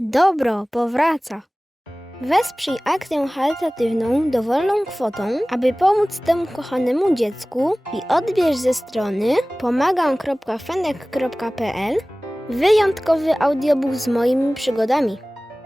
Dobro powraca. Wesprzyj akcję charytatywną dowolną kwotą, aby pomóc temu kochanemu dziecku i odbierz ze strony pomagam.fenek.pl wyjątkowy audiobook z moimi przygodami.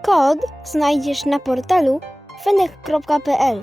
Kod znajdziesz na portalu fenek.pl.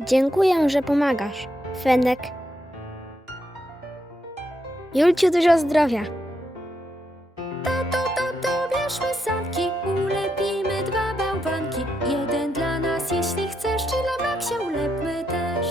Dziękuję, że pomagasz. Fenek. Julciu, dużo zdrowia. Jeden dla nas, jeśli chcesz, czy dla Maksia ulepmy też.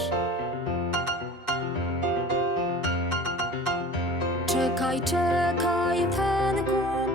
Czekaj, czekaj, Fenku,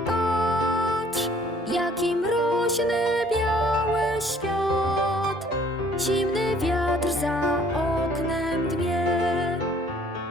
patrz, jaki mroźny, biały świat. Zimny wiatr za oknem dmie,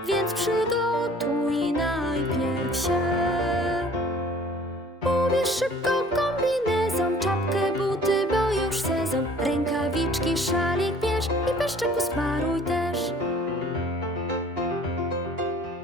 więc przygotuj najpierw się. Ubierz szybko